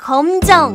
검정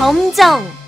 검정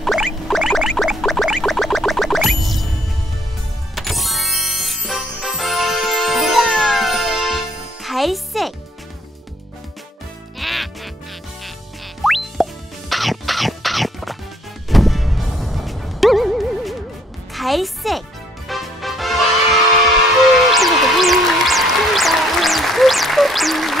you.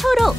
서로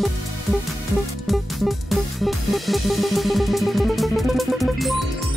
Thank you.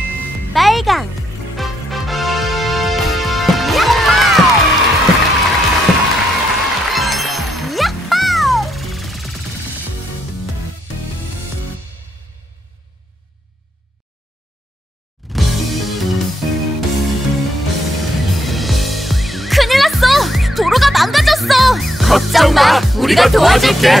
걱정 마, 우리가 도와줄게.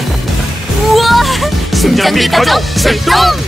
우와! 충전기 가족 출동!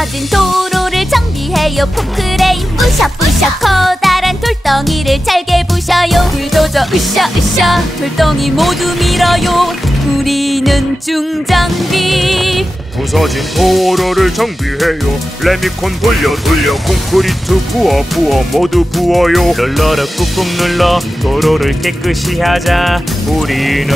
부서진 도로를 정비해요. 포크레인 부셔 부셔. 커다란 돌덩이를 잘게 부셔요. 불도저 으쌰 으쌰. 돌덩이 모두 밀어요. 우리는 중장비. 부서진 도로를 정비해요. 레미콘 돌려 돌려. 콘크리트 부어 부어. 모두 부어요. 눌러라 꾹꾹 눌러 도로를 깨끗이 하자. 우리는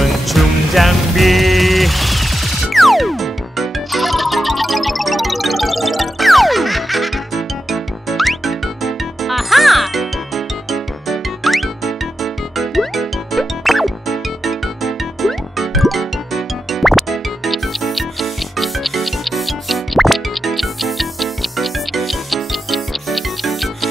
중장비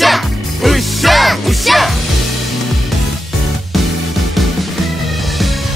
으쌰 으쌰 으쌰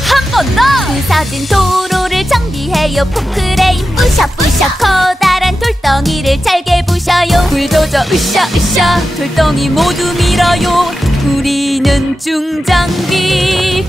한 번 더! 부서진 도로를 정비해요. 포크레인 부셔 부셔. 커다란 돌덩이를 잘게 부셔요. 불도저 으쌰 으쌰. 돌덩이 모두 밀어요. 우리는 중장비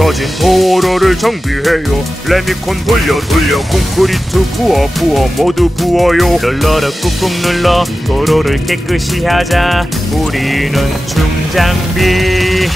부서진 도로를 정비해요. 레미콘 돌려 돌려 콘크리트 부어 부어 모두 부어요. 눌러라 꾹꾹 눌러 도로를 깨끗이 하자. 우리는 중장비.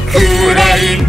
포크레인.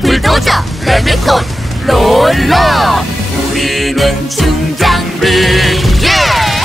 불도저 레미콘 롤러. 우리는 중장비. 예!